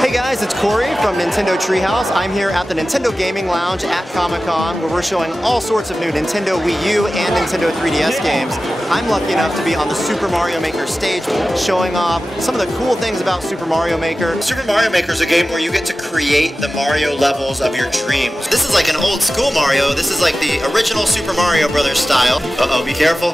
Hey guys, it's Corey from Nintendo Treehouse. I'm here at the Nintendo Gaming Lounge at Comic-Con where we're showing all sorts of new Nintendo Wii U and Nintendo 3DS games. I'm lucky enough to be on the Super Mario Maker stage showing off some of the cool things about Super Mario Maker. Super Mario Maker is a game where you get to create the Mario levels of your dreams. This is like an old school Mario. This is like the original Super Mario Brothers style. Uh-oh, be careful.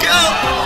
Go!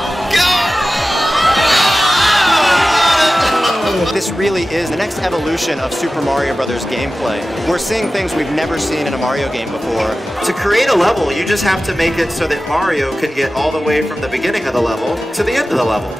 This really is the next evolution of Super Mario Brothers gameplay. We're seeing things we've never seen in a Mario game before. To create a level, you just have to make it so that Mario can get all the way from the beginning of the level to the end of the level.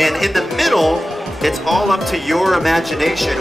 And in the middle, it's all up to your imagination.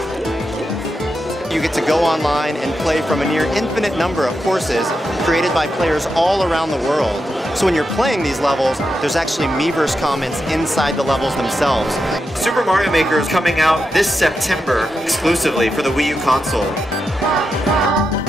You get to go online and play from a near infinite number of courses created by players all around the world. So when you're playing these levels, there's actually Miiverse comments inside the levels themselves. Super Mario Maker is coming out this September exclusively for the Wii U console.